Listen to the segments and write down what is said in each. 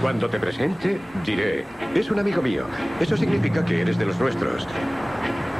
Cuando te presente, diré, es un amigo mío. Eso significa que eres de los nuestros.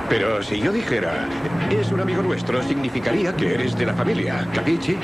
Pero si yo dijera, es un amigo nuestro, significaría que eres de la familia. ¿Capichi?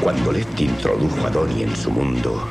Cuando Lefty introdujo a Donnie en su mundo,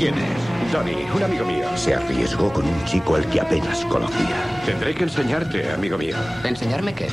¿Quién es? Donnie, un amigo mío. se arriesgó con un chico al que apenas conocía. Tendré que enseñarte, amigo mío. ¿Enseñarme qué?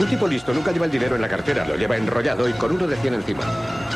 Un tipo listo nunca lleva el dinero en la cartera, lo lleva enrollado y con uno de 100 encima.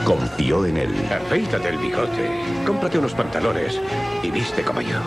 Confió en él. Afeítate el bigote, cómprate unos pantalones y viste como yo.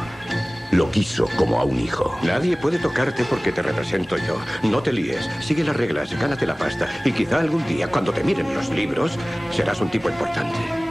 Lo quiso como a un hijo. Nadie puede tocarte porque te represento yo. No te líes, sigue las reglas, gánate la pasta y quizá algún día, cuando te miren los libros, serás un tipo importante.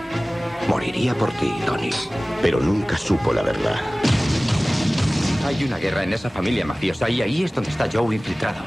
Moriría por ti, Donnie. Pero nunca supo la verdad. Hay una guerra en esa familia mafiosa y ahí es donde está Joe infiltrado.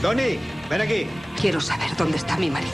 Donnie, ven aquí. Quiero saber dónde está mi marido.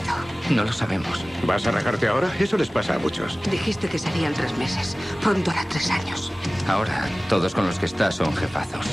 No lo sabemos. ¿Vas a rajarte ahora? Eso les pasa a muchos. Dijiste que serían tres meses. Pronto hará tres años. Ahora, todos con los que está son jefazos.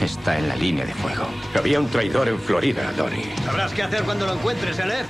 Está en la línea de fuego. Había un traidor en Florida, Donnie. Sabrás qué hacer cuando lo encuentres, Elef.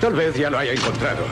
Tal vez ya lo haya encontrado.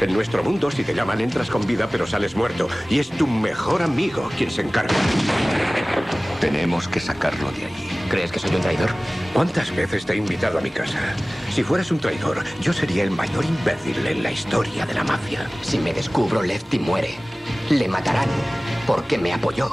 En nuestro mundo, si te llaman, entras con vida, pero sales muerto. Y es tu mejor amigo quien se encarga. Tenemos que sacarlo de allí. ¿Crees que soy un traidor? ¿Cuántas veces te he invitado a mi casa? Si fueras un traidor, yo sería el mayor imbécil en la historia de la mafia. Si me descubro, Lefty muere. Le matarán porque me apoyó,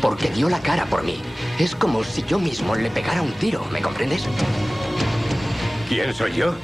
porque dio la cara por mí. Es como si yo mismo le pegara un tiro, ¿me comprendes? ¿Quién soy yo?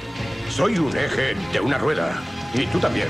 Soy un eje de una rueda. Y tú también.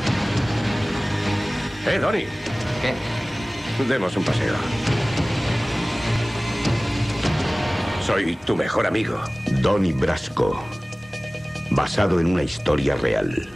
Eh, Donnie, ¿Qué? demos un paseo. Soy tu mejor amigo. Donnie Brasco. Basado en una historia real.